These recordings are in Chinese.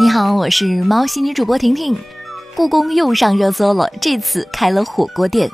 你好，我是猫系女主播婷婷。故宫又上热搜了，这次开了火锅店，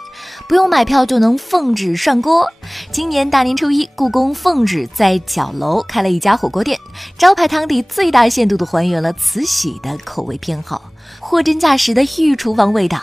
不用买票就能奉旨涮锅。今年大年初一，故宫奉旨在角楼开了一家火锅店，招牌汤底最大限度地还原了慈禧的口味偏好，货真价实的御厨房味道，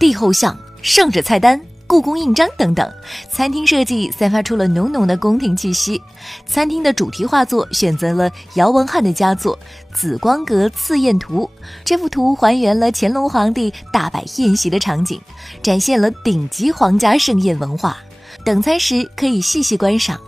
帝后像、圣旨菜单。故宫印章等等，餐厅设计散发出了浓浓的宫廷气息。餐厅的主题画作选择了姚文翰的佳作《紫光阁赐宴图》，这幅图还原了乾隆皇帝大摆宴席的场景，展现了顶级皇家盛宴文化。等餐时可以细细观赏，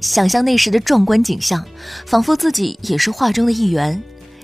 想象那时的壮观景象，仿佛自己也是画中的一员。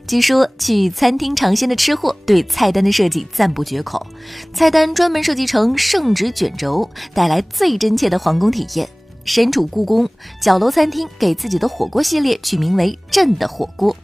据说去餐厅尝鲜的吃货对菜单的设计赞不绝口，菜单专门设计成圣旨卷轴，带来最真切的皇宫体验。身处故宫角楼餐厅，给自己的火锅系列取名为“朕的火锅”。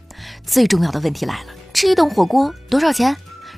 最重要的问题来了，吃一顿火锅多少钱？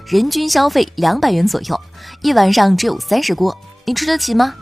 人均消费两百元左右，一晚上只有三十锅，你吃得起吗？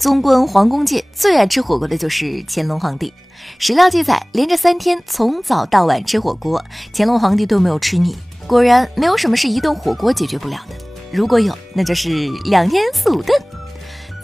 纵观皇宫界，最爱吃火锅的就是乾隆皇帝。史料记载，连着三天从早到晚吃火锅，乾隆皇帝都没有吃腻。果然，没有什么是一顿火锅解决不了的。如果有，那就是两天四五顿。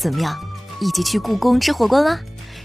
怎么样，一起去故宫吃火锅吗？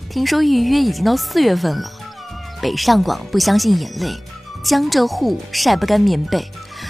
听说预约已经到四月份了。北上广不相信眼泪，江浙沪晒不干棉被。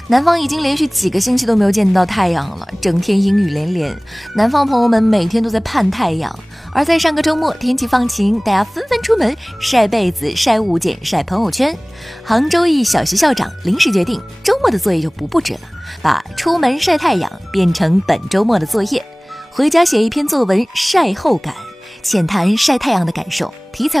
南方已经连续几个星期都没有见到太阳了，整天阴雨连连。南方朋友们每天都在盼太阳，而在上个周末天气放晴，大家纷纷出门晒被子、晒物件、晒朋友圈。杭州一小学校长临时决定，周末的作业就不布置了，把出门晒太阳变成本周末的作业，回家写一篇作文晒后感，浅谈晒太阳的感受，题材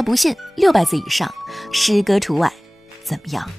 不限，六百字以上，诗歌除外。怎么样？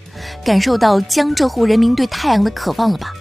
感受到江浙沪人民对太阳的渴望了吧？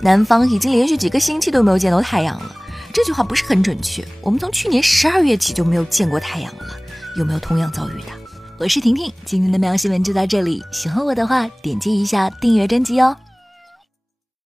南方已经连续几个星期都没有见到太阳了。这句话不是很准确。我们从去年十二月起就没有见过太阳了。有没有同样遭遇的？我是婷婷，今天的喵新闻就到这里。喜欢我的话，点击一下订阅专辑哦。